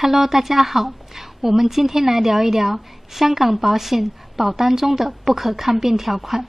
Hello，大家好，我们今天来聊一聊香港保险保单中的不可抗辩条款。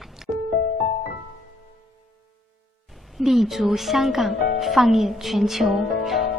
立足香港，放眼全球，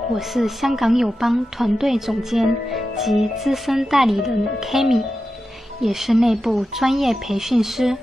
我是香港友邦团队总监及资深代理人 Kami，也是内部专业培训师，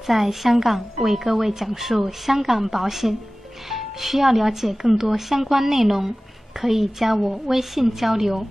在香港为各位讲述香港保险。需要了解更多相关内容。可以加我微信交流，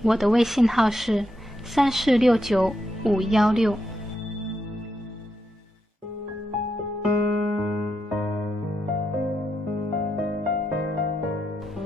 我的微信号是三四六九五幺六。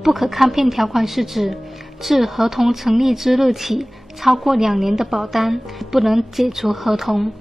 不可抗辩条款是指，自合同成立之日起，超过两年的保单不能解除合同。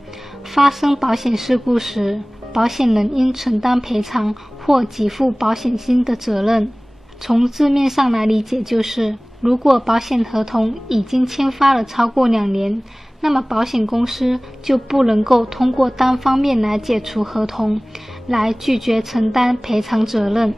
发生保险事故时，保险人应承担赔偿或给付保险金的责任。从字面上来理解，就是如果保险合同已经签发了超过两年，那么保险公司就不能够通过单方面来解除合同，来拒绝承担赔偿责任。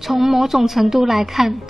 从某种程度来看，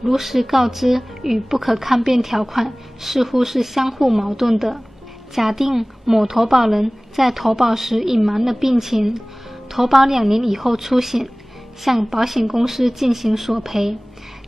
如实告知与不可抗辩条款似乎是相互矛盾的。假定某投保人在投保时隐瞒了病情，投保两年以后出险。向保险公司进行索赔，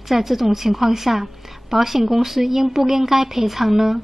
在这种情况下，保险公司应不应该赔偿呢？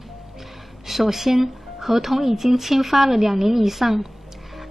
首先，合同已经签发了两年以上，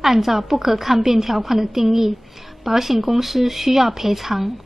按照不可抗辩条款的定义，保险公司需要赔偿。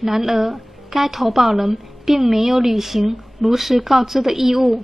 然而，该投保人并没有履行如实告知的义务，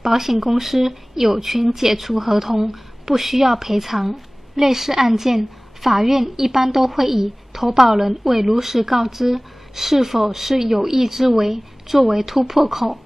保险公司有权解除合同，不需要赔偿。类似案件。法院一般都会以投保人未如实告知是否是有意之为作为突破口，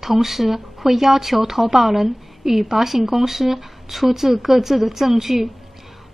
同时会要求投保人与保险公司出示各自的证据。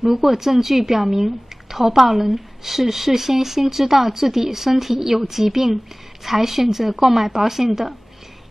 如果证据表明投保人是事先先知道自己身体有疾病才选择购买保险的，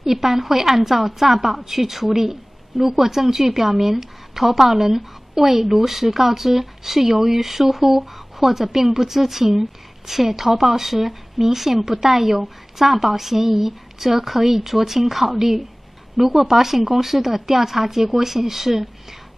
一般会按照诈保去处理。如果证据表明投保人，未如实告知是由于疏忽或者并不知情，且投保时明显不带有诈保嫌疑，则可以酌情考虑。如果保险公司的调查结果显示，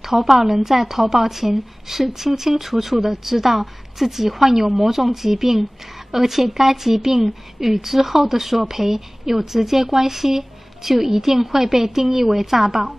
投保人在投保前是清清楚楚的知道自己患有某种疾病，而且该疾病与之后的索赔有直接关系，就一定会被定义为诈保。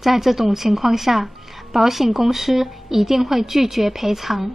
在这种情况下，保险公司一定会拒绝赔偿，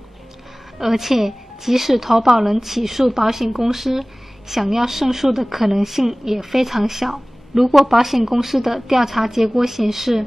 而且即使投保人起诉保险公司，想要胜诉的可能性也非常小。如果保险公司的调查结果显示，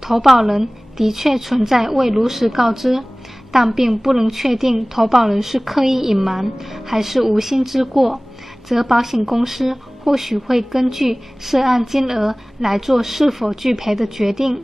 投保人的确存在未如实告知，但并不能确定投保人是刻意隐瞒还是无心之过，则保险公司或许会根据涉案金额来做是否拒赔的决定。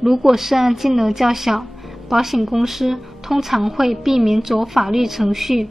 如果涉案金额较小，保险公司通常会避免走法律程序，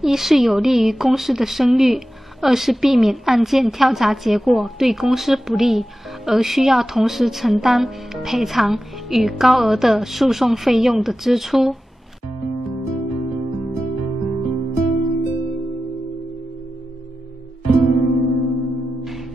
一是有利于公司的声誉，二是避免案件调查结果对公司不利，而需要同时承担赔偿与高额的诉讼费用的支出。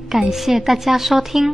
感谢大家收听，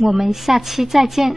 我们下期再见。